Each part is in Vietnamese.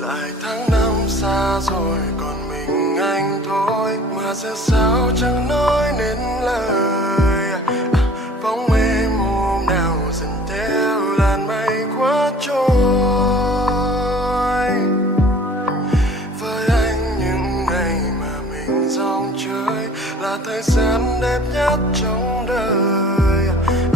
lại tháng năm xa rồi còn mình anh thôi mà sẽ sao chẳng nói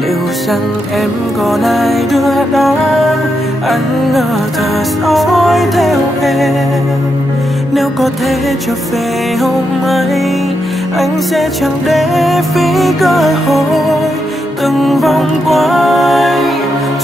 liệu rằng em còn ai đưa đón anh ngờ thờ dõi theo em. Nếu có thể trở về hôm ấy, anh sẽ chẳng để phí cơ hội. Từng vòng quay,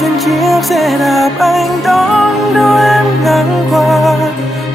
trên chiếc xe đạp anh đón đưa em ngang qua.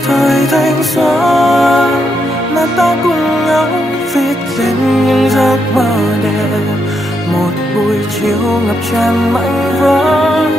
Thời thanh xuân mà ta cùng nhau viết lên những giấc mơ đẹp buổi chiều ngập tràn mảnh vỡ,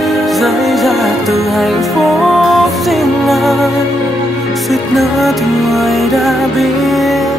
rơi ra từ hạnh phúc riêng anh suýt nữa thì người đã biết,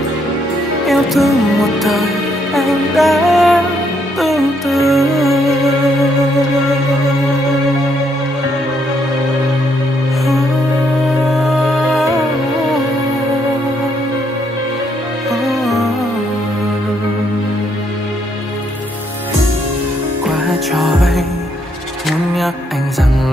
yêu thương một thời anh đã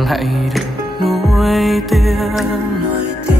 anh được hãy đừng nuối tiếc.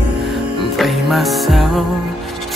Vậy mà sao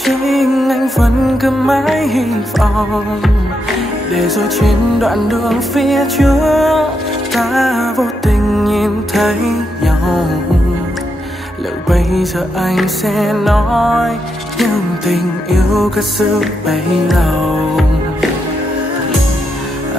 chính anh vẫn cứ mãi hy vọng? Để rồi trên đoạn đường phía trước, ta vô tình nhìn thấy nhau. Liệu bây giờ anh sẽ nói những tình yêu cất giữ bấy lâu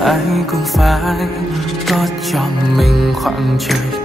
ai cũng phải có cho mình khoảng trời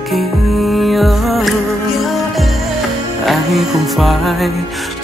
ai cũng phải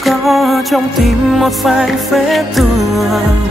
có trong tim một vài vết thương.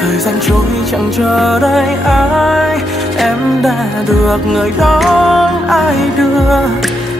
Thời gian trôi chẳng chờ đợi ai, em đã được người đó ai đưa.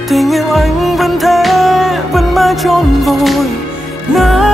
Tình yêu anh vẫn thế, vẫn mãi trôn vùi. Nơi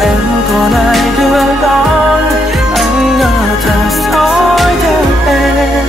em còn ai đưa đón? Anh ngờ thà dõi theo em.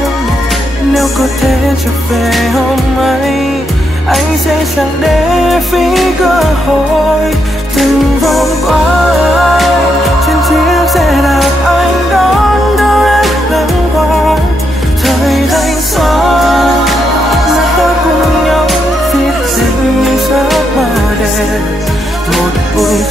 Nếu có thể trở về hôm ấy, anh sẽ chẳng để phí cơ hội. Từng vòng quay trên chiếc xe đạp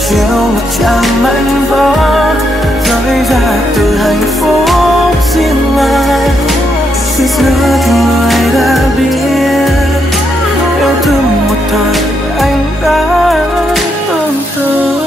chiều một trang mảnh vỡ rơi ra từ hạnh phúc riêng anh xin nữa thì người đã biết, yêu thương một thời anh đã tương tư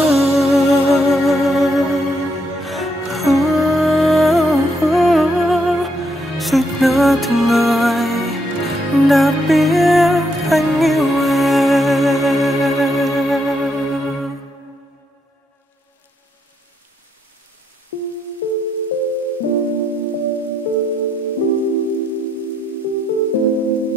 suýt nữa thương người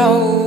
show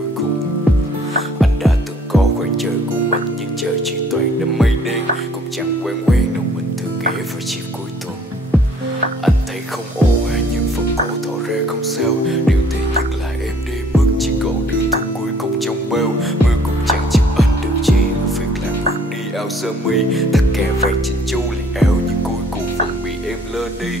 áo sơ mi. Thắt kè vàng chỉnh chu lấy áo nhưng cuối cùng vẫn bị em lơ đi.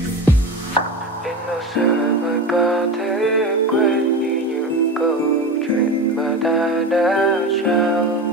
Đến bao giờ mới có thể quên đi những câu chuyện mà ta đã trao.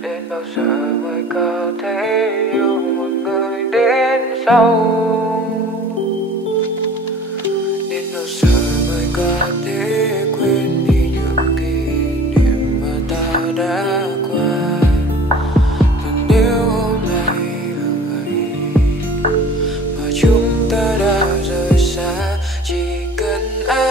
Đến bao giờ mới có thể yêu một người đến sau.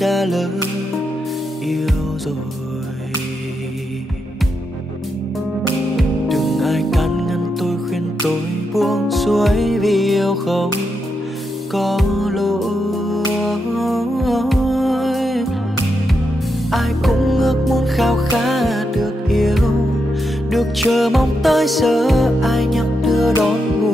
Đã lỡ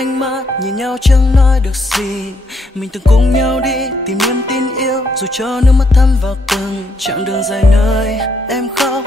ánh mắt, nhìn nhau chẳng nói được gì. Mình từng cùng nhau đi, tìm niềm tin yêu, dù cho nước mắt thấm vào từng chặng đường dài nơi. Em khóc,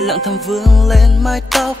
lặng thầm vương lên mái tóc.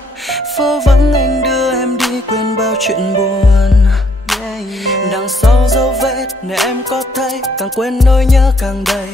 Phố vắng anh đưa em đi, quên bao chuyện buồn. Đằng sau dấu vết, nè em có thấy, càng quên nỗi nhớ càng đầy.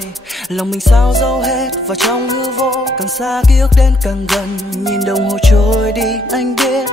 Lòng mình sao dấu hết, và trong hư vô, càng xa ký ức đến càng gần. Nhìn đồng hồ trôi đi, anh biết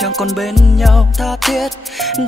chẳng còn bên nhau tha thiết.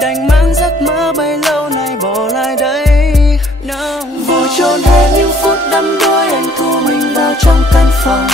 Đành mang giấc mơ bấy lâu nay bỏ lại đây. No. Vui trốn hết những phút đắm đuối anh thu mình vào trong căn phòng.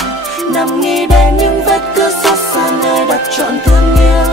Nằm nghĩ đến những vết cưa xót xa nơi đặt trọn thương yêu.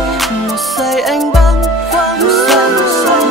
Một giây anh băng khoăn một giây một giây một giây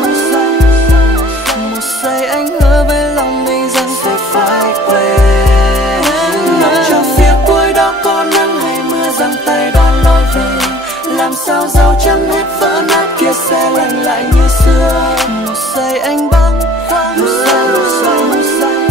chân hết vỡ nát kia sẽ lành lại như xưa. Một giây anh băng khoăn một giây một giây một giây.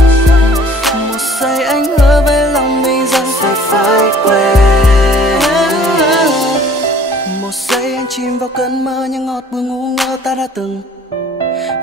Một giây anh hứa với lòng mình rằng sẽ phải quên. Một giây anh chìm vào cơn mơ những ngọt bùi ngu ngơ ta đã từng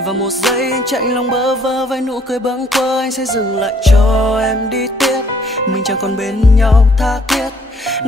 và một giây anh chạy lòng bơ vơ với nụ cười bâng quơ anh sẽ dừng lại cho em đi tiếp. Mình chẳng còn bên nhau tha thiết.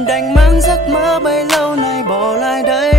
Đành mang giấc mơ bấy lâu nay bỏ lại đây.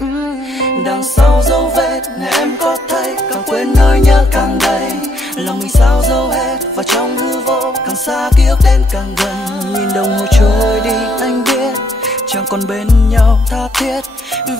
Ừm. đằng sau dấu vết để em có thấy càng quên nơi nhớ càng đầy. Lòng mình sao dấu hết và trong hư vô càng xa ký ức đến càng gần. Nhìn đồng hồ trôi đi anh biết chẳng còn bên nhau tha thiết.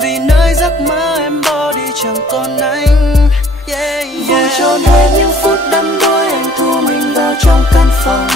Vì nơi giấc mơ em bỏ đi chẳng còn anh yeah, Vui yeah. trốn hết những phút đắm đuối anh thu mình vào trong căn phòng.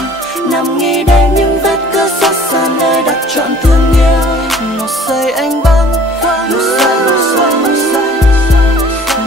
Nằm nghĩ đến những vết cưa xót xa nơi đặt trọn thương yêu. Một giây anh băng khoăn một giây một giây một giây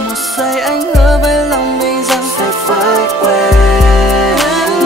một giây anh hứa với lòng mình rằng sẽ phải quên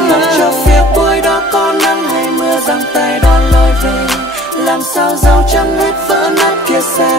Mặc cho phía cuối đó có nắng hay mưa giăng tay đón lối về. Làm sao dấu chân hết vỡ nát kia sẽ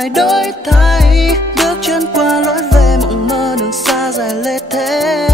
cần phải đổi thay bước chân qua lối về mộng mơ đường xa dài lê thế.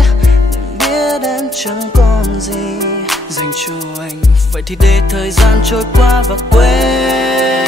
Đừng biết em chẳng còn gì. Dành cho anh. Vậy thì để thời gian trôi qua và quên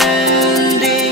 đi.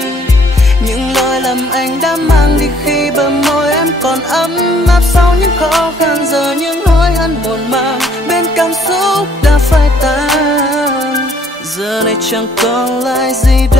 Những lỗi lầm anh đã mang đi khi bờ môi em còn ấm áp sau những khó khăn. Giờ những hối hận buồn mang bên cảm xúc đã phai tàn giờ này chẳng còn lại gì đâu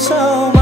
làm sao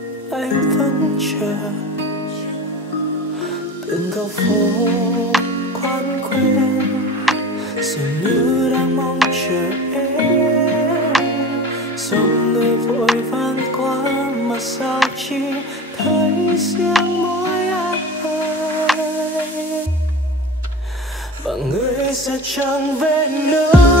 sẽ chẳng về nữa.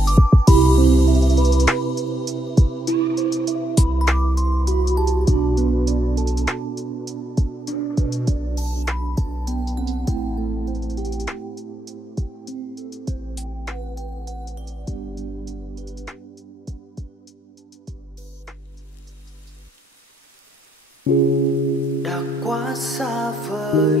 quá xa vời,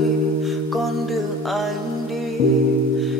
con đường anh đi.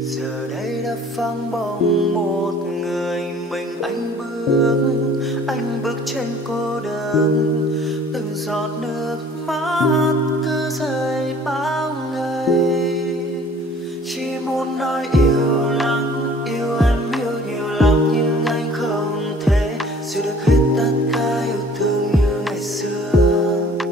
Giờ đây đã vắng bóng một người mình anh bước anh bước trên cô đơn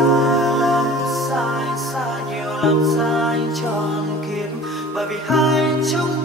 xa lắm xa anh xa nhiều lắm xa anh tròn kiếm, bởi vì hai chúng